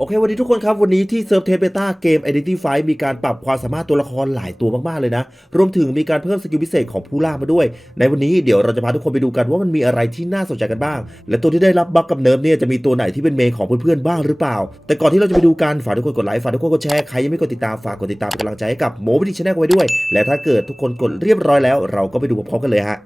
โอเค วันนี้ทุกคนครับ วันนี้ที่เซิร์ฟเทปเบต้าเกม Identity มีการปรับความสามารถตัวละครหลายตัวมาก ๆ เลยนะ รวมถึงมีการเพิ่มสกิลพิเศษของผู้ล่ามาด้วย ในวันนี้เดี๋ยวเราจะพาทุกคนไปดูกันว่ามันมีอะไรที่น่าสนใจกันบ้าง และตัวที่ได้รับบัฟกับเนิร์ฟเนี่ยจะมีตัวไหนที่เป็นเมนของเพื่อนๆบ้างหรือเปล่า แต่ก่อนที่เราจะไปดูกันฝากทุกคนกดไลค์ฝากทุกคนกดแชร์ใครยังไม่กดติดตามฝากกดติดตามเป็นกำลังใจให้กับโมบิดิชแนลไว้ด้วย และถ้าเกิดทุกคนกดเรียบร้อยแล้ว เราก็ไปดูพร้อมกันเลยฮะ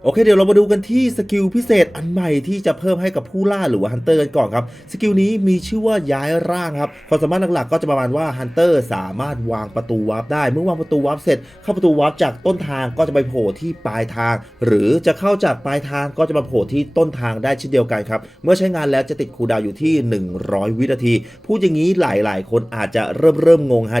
โอเคเดี๋ยวเรามาดูกันที่สกิลพิเศษอันใหม่ที่จะเพิ่มให้กับผู้ล่าหรือว่าฮันเตอร์กันก่อนครับ สกิลนี้มีชื่อว่าย้ายร่างครับความสามารถหลักๆก็จะประมาณว่าฮันเตอร์สามารถวางประตูวาร์ปได้ เมื่อวางประตูวาร์ปเสร็จ เข้าประตูวาร์ปจากต้นทางก็จะไปโผล่ที่ปลายทาง หรือจะเข้าจากปลายทางก็จะมาโผล่ที่ต้นทางได้เช่นเดียวกันครับ เมื่อใช้งานแล้วจะติดคูดาวอยู่ที่ 100 วินาที พูดอย่างนี้หลายๆ คนอาจจะเริ่มเริ่มงงฮะ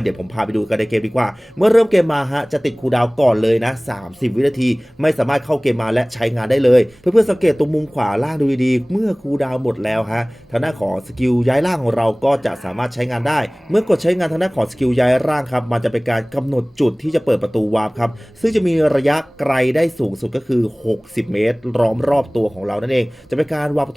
เดี๋ยวผมพาไปดูกันในเกมดีกว่า เมื่อเริ่มเกมมาฮะจะติดคูดาวก่อนเลยนะ 30 วินาที ไม่สามารถเข้าเกมมาและใช้งานได้เลย เพื่อนๆสังเกตตรงมุมขวาล่างดูดีๆ เมื่อคูดาวหมดแล้วฮะทางด้านของสกิลย้ายร่างของเราก็จะสามารถใช้งานได้ เมื่อกดใช้งานทางด้านของสกิลย้ายร่างครับมันจะเป็นการกำหนดจุดที่จะเปิดประตูวาร์ปครับซึ่งจะมีระยะไกลได้สูงสุดก็คือ 60 เมตรล้อมรอบตัวของเรานั่นเอง จะเป็นการวางประ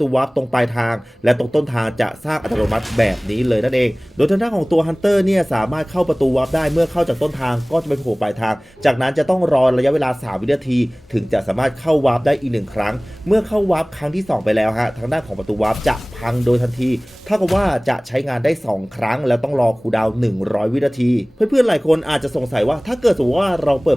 ตูวาร์ปตรงปลายทาง และตรงต้นทางจะสร้างอัตโนมัติแบบนี้เลยนั่นเอง โดยทางด้านของตัวฮันเตอร์เนี่ยสามารถเข้าประตูวาร์ปได้เมื่อเข้าจากต้นทางก็จะไปโผล่ปลายทาง จากนั้นจะต้องรอระยะเวลา 3 วินาที ถึงจะสามารถเข้าวาร์ปได้อีกหนึ่งครั้ง เมื่อเข้าวาร์ปครั้งที่ 2 ไปแล้วฮะทางด้านของประตูวาร์ปจะพังโดยทันทีเท่ากับว่าจะใช้งานได้ 2 ครั้ง แล้วต้องรอคูดาวน100 วินาที เพื่อนๆหลายคนอาจจะสงสัยว่าถ้าเกิดสมมติว่าเราเปิด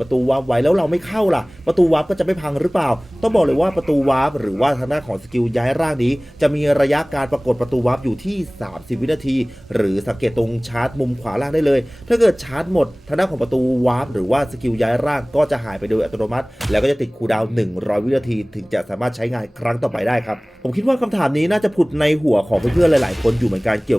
ประตูวาร์ปไว้แล้วเราไม่เข้าล่ะ ประตูวาร์ปก็จะไม่พังหรือเปล่า ต้องบอกเลยว่าประตูวาร์ปหรือว่าทางด้านของสกิลย้ายร่างนี้ จะมีระยะการปรากฏประตูวาร์ปอยู่ที่ 30 วินาที หรือสังเกตตรงชาร์จมุมขวาล่างได้เลย ถ้าเกิดชาร์จหมดทางด้านของประตูวาร์ปหรือว่าสกิลย้ายร่างก็จะหายไปโดยอัตโนมัติ แล้วก็จะติดคูดาวน์100 วินาทีถึงจะสามารถใช้งานครั้งต่อไปได้ครับ ผมคิดว่าคำถามนี้น่าจะผุดในหัวของเพื่อนๆหลาย ๆ คนอยู่เหมือนกันเกี่ย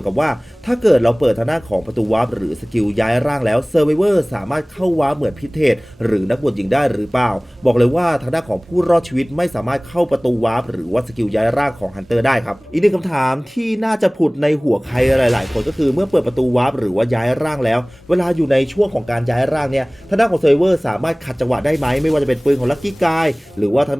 วกับว่า ถ้าเกิดเราเปิดทางด้าของประตูวาร์ปหรือสกิลย้ายร่างแล้วเซอร์ไวเวอร์สามารถเข้าวาร์ปเหมือนพิเทศหรือนักบวชหญิงได้หรือเปล่า บอกเลยว่าทางด้าของผู้รอดชีวิตไม่สามารถเข้าประตูวาร์ปหรือว่าสกิลย้ายร่างของฮันเตอร์ได้ครับอีกหนึ่งคำถามที่น่าจะผุดในหัวใครหลาย ๆ คนก็คือเมื่อเปิดประตูวาร์ปหรือว่าย้ายร่างแล้ว เวลาอยู่ในช่วงของการย้ายร่างเนี่ยทางด้านของเซอร์ไวเวอร์สามารถขัดจังหวะได้ไหมไม่ว่าจะเป็นปืนของลักกี้กายหรือว่าทาง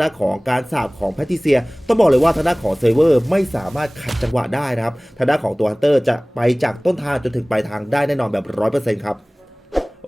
ด้านของการสาบของแพทติเซีย ต้องบอกเลยว่าทางด้านของเซอร์เวอร์ไม่สามารถขัดจังหวะได้นะครับทางด้านของตัวฮันเตอร์จะไปจากต้นทางจนถึงปลายทางได้แน่นอนแบบร้อยเปอร์เซนต์ครับ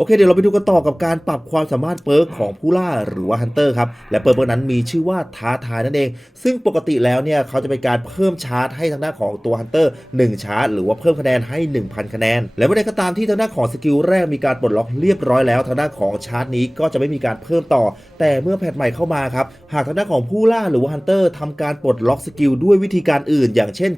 โอเคเดี๋ยวเราไปดูกันต่อกับการปรับความสามารถเปิร์กของผู้ล่าหรือว่าฮันเตอร์ครับ และเปิร์กนั้นมีชื่อว่าท้าทายนั่นเอง ซึ่งปกติแล้วเนี่ยเขาจะเป็นการเพิ่มชาร์จให้ทางด้านของตัวฮันเตอร์1ชาร์จหรือว่าเพิ่มคะแนนให้ 1,000 คะแนน และเมื่อใดก็ตามที่ทางด้านของสกิลแรกมีการปลดล็อกเรียบร้อยแล้วทางด้านของชาร์จนี้ก็จะไม่มีการเพิ่มต่อ แต่เมื่อแพทใหม่เข้ามาครับหากทางด้านของผู้ล่าหรือว่าฮันเตอร์ทำการปลดล็อกสกิลด้วยวิธีการอื่น อย่างเช่น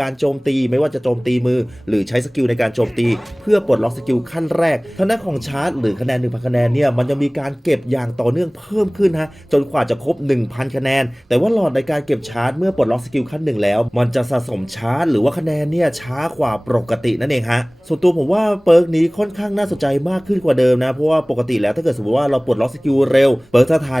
การโจมตีไม่ว่าจะโจมตีมือ หรือใช้สกิลในการโจมตี เพื่อปลดล็อกสกิลขั้นแรกทางด้านของชาร์จหรือคะแนน1,000คะแนนเนี่ยมันจะมีการเก็บอย่างต่อเนื่องเพิ่มขึ้นฮะจนกว่าจะครบ 1,000 คะแนน แต่ว่าหลอดในการเก็บชาร์จเมื่อปลดล็อกสกิลขั้นหนึ่งแล้ว มันจะสะสมชาร์จหรือว่าคะแนนเนี่ยช้ากว่าปกตินั่นเองฮะส่วนตัวผมว่าเปิร์กนี้ค่อนข้างน่าสนใจมากขึ้นกว่าเดิมนะเพราะว่าปกติแล้วถ้าเกิดสมมติว่าเราปลดล็อกสกิลเร็วเปิร์กท้าทาย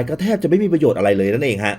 ก็แทบจะไม่มีประโยชน์อะไรเลยนั่นเองฮะ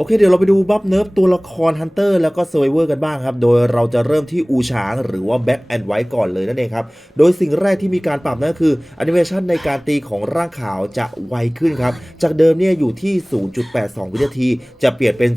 โอเคเดี๋ยวเราไปดูบัฟเนิร์ฟตัวละครฮันเตอร์แล้วก็เซอร์ไวเวอร์กันบ้างครับ โดยเราจะเริ่มที่อูช้างหรือว่าแบ็กแอนด์ไวท์ก่อนเลยนั่นเองครับ โดยสิ่งแรกที่มีการปรับนั่นคือแอนิเมชันในการตีของร่างขาวจะไวขึ้นครับ จากเดิมเนี่ยอยู่ที่ 0.82 วินาที จะเปลี่ยนเป็น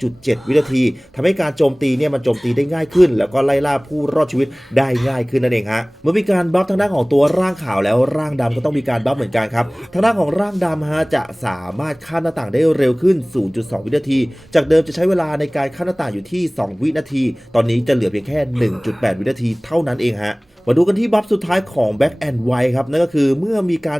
0.7 วินาทีทำให้การโจมตีเนี่ยมันโจมตีได้ง่ายขึ้น แล้วก็ไล่ล่าผู้รอดชีวิตได้ง่ายขึ้นนั่นเองฮะเมื่อมีการบัฟทางด้านของตัวร่างขาวแล้วร่างดำก็ต้องมีการบัฟเหมือนกันครับทางด้านของร่างดำฮะจะสามารถข้ามหน้าต่างได้เร็วขึ้น 0.2 วินาทีจากเดิมจะใช้เวลาในการข้ามหน้าต่างอยู่ที่ 2 วินาที ตอนนี้จะเหลือเพียงแค่ 1.8 วินาทีเท่านั้นเองฮะมาดูกันที่บัฟสุดท้ายของ Back and White ครับ นั่นก็คือเมื่อมีการ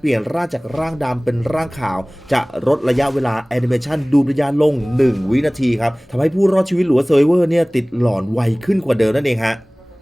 เปลี่ยนร่างจากร่างดำเป็นร่างขาว จะลดระยะเวลาแอนิเมชันดูระยะลง 1 วินาทีครับทำให้ผู้รอดชีวิตหรือเซอร์เวอร์เนี่ยติดหลอนไวขึ้นกว่าเดิมนั่นเองฮะ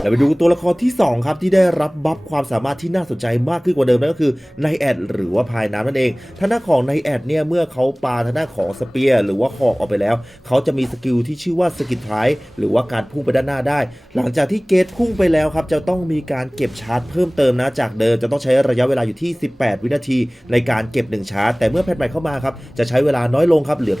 เราไปดูตัวละครที่ 2 ครับที่ได้รับบัฟความสามารถที่น่าสนใจมากขึ้นกว่าเดิมนั่นก็คือไนแอดหรือว่าพายน้ำนั่นเองทางด้านของไนแอดเนี่ยเมื่อเขาปาทางด้านของสเปียร์หรือว่าหอกออกไปแล้ว เขาจะมีสกิลที่ชื่อว่าสกิลไทหรือว่าการพุ่งไปด้านหน้าได้ หลังจากที่เกตพุ่งไปแล้วครับจะต้องมีการเก็บชาร์จเพิ่มเติมนะจากเดิมจะต้องใช้ระยะเวลาอยู่ที่ 18 วินาที ในการเก็บ 1 ชาร์จ แต่เมื่อแพทใหม่เข้ามาครับจะใช้เวลาน้อยลงครับเหลือเ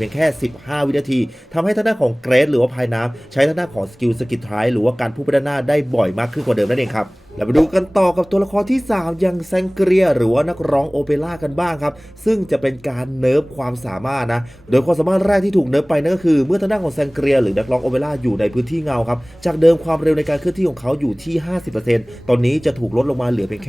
พียงแค่ 15 วินาทีทำให้ทางด้านของเกรดหรือว่าพายน้ำใช้ทางด้านของสกิลสกิลไทหรือว่าการพุ่งไปด้านหน้าได้บ่อยมากขึ้นกว่าเดิมนั่นเองครับ แล้วมาดูกันต่อกับตัวละครที่ 3 อย่างแซงเกรีย หรือว่านักร้องโอเปร่ากันบ้างครับ ซึ่งจะเป็นการเนิร์ฟความสามารถนะ โดยความสามารถแรกที่ถูกเนิร์ฟไปนั่นก็คือเมื่อทางด้านของแซงเกรีย หรือนักร้องโอเปร่าอยู่ในพื้นที่เงาครับ จากเดิมความเร็วในการเคลื่อนที่ของเขาอยู่ที่ 50%ตอนนี้จะถูกลดลงมาเหลือเพียงแ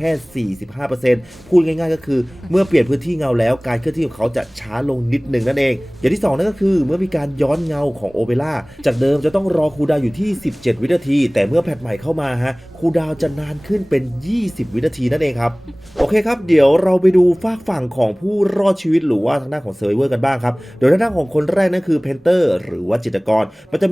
ค่ 45%พูดง่ายๆ ก็คือ เมื่อเปลี่ยนพื้นที่เงาแล้วการเคลื่อนที่ของเขาจะช้าลงนิดหนึ่งนั่นเอง อย่างที่สองนั่นก็คือ เมื่อมีการย้อนเงาของโอเปร่าจากเดิมจะต้องรอคูดาวอยู่ที่ 17 วินาที แต่เมื่อแพทใหม่เข้ามาฮะคูดาวจะนานขึ้นเป็น 20 วินาทีนั่นเองครับ โอเคครับ เดี๋ยวเราไปดูฝากฝั่งของผู้รอดชีวิตหรือว่าทางด้านของเซอร์ไวเวอร์กันบ้างครับ โดยทางด้านของคนแรกนั่นคือเพนเตอร์หรือว่าจิตกร มันจะ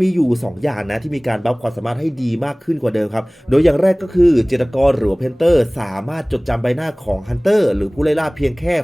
มีอยู่ 2 อย่างนะที่มีการบัฟความสามารถให้ดีมากขึ้นกว่าเดิมครับ โดยอย่างแรกก็คือจิตกรหรือว่าเพนเตอร์สามารถจดจำใบหน้าของฮันเตอร์หรือผู้ไล่ล่าเพียงแค่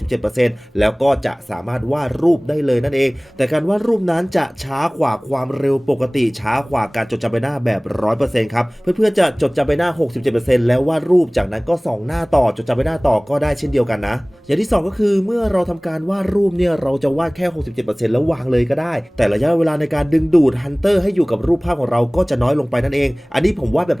67%แล้วก็จะสามารถวาดรูปได้เลยนั่นเอง แต่การวาดรูปนั้นจะช้ากว่าความเร็วปกติ ช้ากว่าการจดจำใบหน้าแบบ 100%ครับ เพื่อนๆจะจดจำใบหน้า 67%แล้ววาดรูปจากนั้นก็ส่องหน้าต่อจดจำใบหน้าต่อก็ได้เช่นเดียวกันนะ อย่างที่ 2 ก็คือเมื่อเราทำการวาดรูปเนี่ยเราจะวาดแค่ 67%แล้ววางเลยก็ได้ แต่ระยะเวลาในการดึงดูดฮันเตอร์ให้อยู่กับรูปภาพของเราก็จะน้อยลงไปนั่นเอง อันนี้ผมวาดแบบ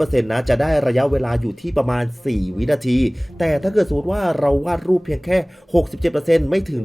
100%นะจะได้ระยะเวลาอยู่ที่ประมาณ 4 วินาที แต่ถ้าเกิดสมมติว่าเราวาดรูปเพียงแค่ 67%ไม่ถึง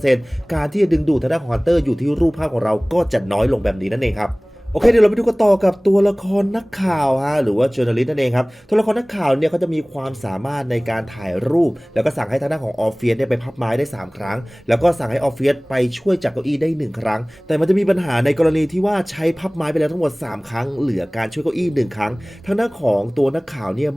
100%การที่จะดึงดูดทางด้านของฮันเตอร์อยู่ที่รูปภาพของเราก็จะน้อยลงแบบนี้นั่นเองครับ โอเคเดี๋ยวเราไปดูกันต่อกับตัวละครนักข่าวฮะหรือว่า journalist นั่นเองครับตัวละครนักข่าวเนี่ยเขาจะมีความสามารถในการถ่ายรูป แล้วก็สั่งให้ทางด้านของออฟเฟียสเนี่ยไปพับไม้ได้ 3 ครั้ง แล้วก็สั่งให้ออฟเฟียสไปช่วยจับเก้าอี้ได้ 1 ครั้ง แต่มันจะมีปัญหาในกรณีที่ว่าใช้พับไม้ไปแล้วทั้งหมด 3 ครั้ง เหลือการช่วยเก้าอี้1ครั้งทางด้านของตัวนักข่าวเนี่ย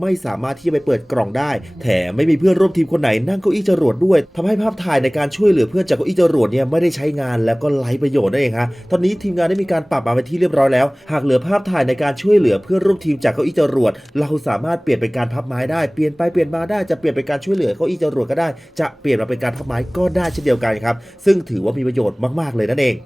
ไม่สามารถที่จะไปเปิดกล่องได้ แถมไม่มีเพื่อนร่วมทีมคนไหนนั่งเก้าอี้จรวดด้วยทำให้ภาพถ่ายในการช่วยเหลือเพื่อนจากเก้าอี้จรวดเนี่ยไม่ได้ใช้งานแล้วก็ไร้ประโยชน์นั่นเองฮะตอนนี้ทีมงานได้มีการปรับมาเป็นที่เรียบร้อยแล้ว หากเหลือภาพถ่ายในการช่วยเหลือเพื่อนร่วมทีมจากเก้าอี้จรวด เราสามารถเปลี่ยนเป็นการพับไม้ได้ เปลี่ยนไปเปลี่ยนมาได้ จะเปลี่ยนเป็นการช่วยเหลือเก้าอี้จรวดก็ได้ จะเปลี่ยนมาเป็นการพับไม้ก็ได้เช่นเดียวกันครับ ซึ่งถือว่ามีประโยชน์มากๆเลยนั่นเอง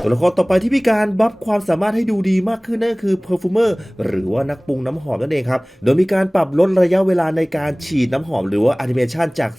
ตัวละครต่อไปที่มีการบัฟความสามารถให้ดูดีมากขึ้นนั่นคือ perfumer หรือว่านักปรุงน้ำหอมนั่นเองครับ โดยมีการปรับลดระยะเวลาในการฉีดน้ำหอมหรือว่า animation จาก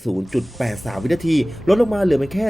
0.83 วินาที ลดลงมาเหลือเป็นแค่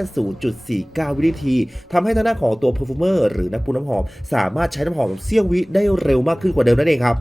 0.49 วินาทีทำให้ทางด้านของตัว perfumer หรือนักปรุงน้ำหอม สามารถใช้น้ำหอมเสี้ยววิได้เร็วมากขึ้นกว่าเดิมนั่นเองครับ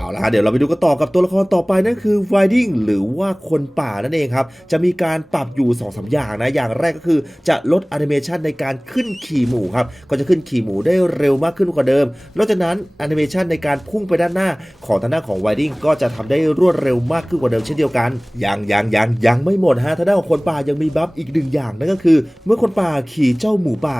เอาละฮะเดี๋ยวเราไปดูกันต่อกับตัวละครต่อไปนั่นคือ Wilding หรือว่าคนป่านั่นเองครับ จะมีการปรับอยู่2อสอย่างนะ อย่างแรกก็คือจะลดแอนิเมชันในการขึ้นขี่หมูครับ ก็จะขึ้นขี่หมูได้เร็วมากขึ้นกว่าเดิม นอกจากนั้นแอนิเมชันในการพุ่งไปด้านหน้า ของทางด้านของ Wilding ก็จะทำได้รวดเร็วมากขึ้นกว่าเดิมเช่นเดียวกันยังยังยังยังไม่หมดฮะทางด้านของคนป่ายังมีบัฟอีกหนึ่งอย่างนั่นก็คือ เมื่อคนป่าขี่เจ้าหมูป่า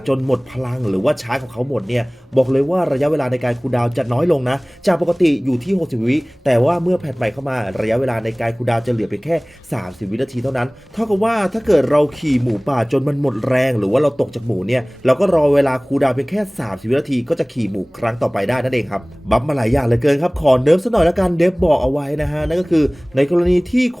จนหมดพลัง หรือว่าช้าของเขาหมดเนี่ยบอกเลยว่าระยะเวลาในการคูดาวจะน้อยลงนะ จากปกติอยู่ที่60 วิแต่ว่าเมื่อแพทใหม่เข้ามาระยะเวลาในการคูดาวจะเหลือเพียงแค่ 30 วินาทีเท่านั้น เท่ากับว่าถ้าเกิดเราขี่หมูป่าจนมันหมดแรง หรือว่าเราตกจากหมูเนี่ยเราก็รอเวลาคูดาวเพียงแค่ 30 วินาทีก็จะขี่หมูครั้งต่อไปได้นั่นเองครับบัฟมาหลายอย่างเลยเกินครับขอเนิร์ฟสักหน่อยแล้วกันเดฟบอกเอาไว้นะฮะนั่นก็คือในกรณีที่ค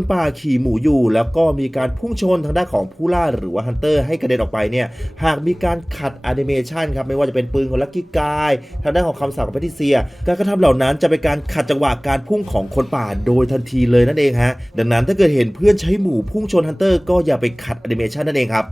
นป่าขี่หมูอยู่ แล้วก็มีการพุ่งชนทางด้านของผู้ล่าหรือว่าฮันเตอร์ให้กระเด็นออกไปเนี่ยหากมีการขัดแอนิเมชันครับไม่ว่าจะเป็นปืนของลักกี้กายทางด้านของคำสั่งของแพทิเซีย การกระทำเหล่านั้นจะเป็นการขัดจังหวะการพุ่งของคนป่าโดยทันทีเลยนั่นเองฮะดังนั้นถ้าเกิดเห็นเพื่อนใช้หมูพุ่งชนฮันเตอร์ก็อย่าไปขัดแอนิเมชันนั่นเองครับ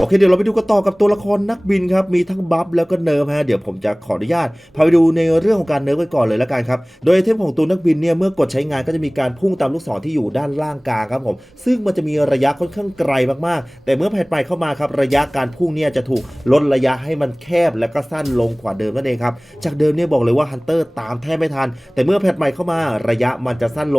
โอเคเดี๋ยวเราไปดูกันต่อกับตัวละครนักบินครับมีทั้งบัฟแล้วก็เนิร์ฟฮะเดี๋ยวผมจะขออนุญาตพาไปดูในเรื่องของการเนิร์ฟไว้ก่อนเลยละกันครับโดยไอเทมของตัวนักบินเนี่ยเมื่อกดใช้งานก็จะมีการพุ่งตามลูกศรที่อยู่ด้านล่างกลางครับผมซึ่งมันจะมีระยะค่อนข้างไกลมากๆ แต่เมื่อแพทไปเข้ามาครับระยะการพุ่งเนี่ยจะถูกลดระยะให้มันแคบและก็สั้นลงกว่าเดิมนั่นเองครับจากเดิมเนี่ยบอกเลยว่าฮันเตอร์ตามแทบไม่ทัน แต่เมื่อแพทใหม่เข้ามาระยะมันจะสั้นล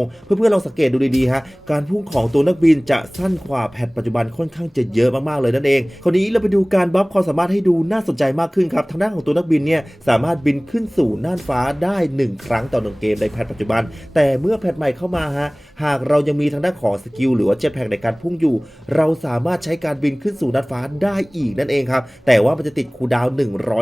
ง เพื่อนๆลองสังเกตดูดีๆฮะการพุ่งของตัวนักบินจะสั้นกว่าแพทปัจจุบันค่อนข้างจะเยอะมากๆเลยนั่นเองคราวนี้เราไปดูการบัฟความสามารถให้ดูน่าสนใจมากขึ้นครับทางด้านของตัวนักบินเนี่ยสามารถบินขึ้นสู่น่านฟ้าได้ 1 ครั้งต่อหนึ่งเกมในแพทปัจจุบัน แต่เมื่อแพทใหม่เข้ามาฮะ หากเรายังมีทางด้านของสกิลหรือว่าเจ็ตแพกในการพุ่งอยู่ เราสามารถใช้การบินขึ้นสู่น่านฟ้าได้อีกนั่นเองครับ แต่ว่ามันจะติดคูดาวน์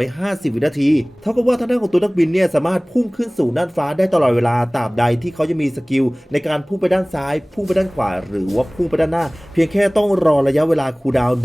150 วินาที เท่ากับว่าทางด้านของตัวนักบินเนี่ยสามารถพุ่งขึ้นสู่น่านฟ้าได้ตลอดเวลาตราบใดที่เขาจะมีสกิลในการพุ่งไปด้านซ้าย พุ่งไปด้านขวา หรือว่าพุ่งไปด้านหน้า เพียงแค่ต้องรอระยะเวลาคูดาวน์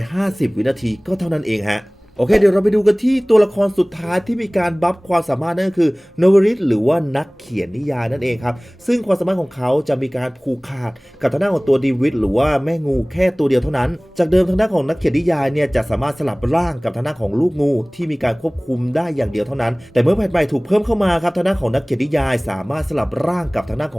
150 วินาทีก็เท่านั้นเองฮะ โอเคเดี๋ยวเราไปดูกันที่ตัวละครสุดท้ายที่มีการบัฟความสามารถนั่นก็คือโนวริสหรือว่านักเขียนนิยายนั่นเองครับ ซึ่งความสามารถของเขาจะมีการผูกขาดกับทางด้านของตัวดีวิดหรือว่าแม่งูแค่ตัวเดียวเท่านั้น จากเดิมทางด้านของนักเขียนนิยายเนี่ยจะสามารถสลับร่างกับทางด้านของลูกงูที่มีการควบคุมได้อย่างเดียวเท่านั้น แต่เมื่อแผ่นใหม่ถูกเพิ่มเข้ามาครับทางด้านของนักเขียนนิยาย สามารถสลับร่างกับทางด้านข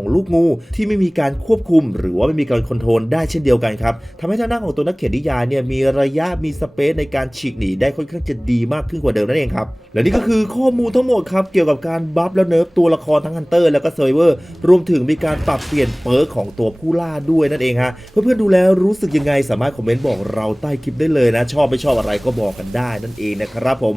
องลูกงู ที่ไม่มีการควบคุม หรือว่าไม่มีการคอนโทรลได้เช่นเดียวกันครับทำให้ทางด้านของตัวนักเขียนนิยายเนี่ยมีระยะมีสเปซในการฉีกหนีได้ค่อนข้างจะดีมากขึ้นกว่าเดิมนั่นเองครับ และนี่ก็คือข้อมูลทั้งหมดครับ เกี่ยวกับการบัฟและเนิร์ฟตัวละครทั้งฮันเตอร์แล้วก็เซอร์เวอร์รวมถึงมีการปรับเปลี่ยนเปิร์กของตัวผู้ล่าด้วยนั่นเองฮะเพื่อนๆดูแล้วรู้สึกยังไงสามารถคอมเมนต์บอกเราใต้คลิปได้เลยนะ ชอบไม่ชอบอะไรก็บอกกันได้นั่นเองนะครับผม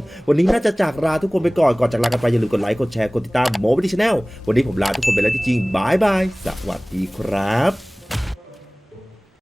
วันนี้น่าจะจากลาทุกคนไปก่อนก่อนจากลากันไปอย่าลืมกดไลค์กดแชร์กดติดตามโมบิลิชแนลวันนี้ผมลาทุกคนไปแล้วจริงๆบายบายสวัสดีครับ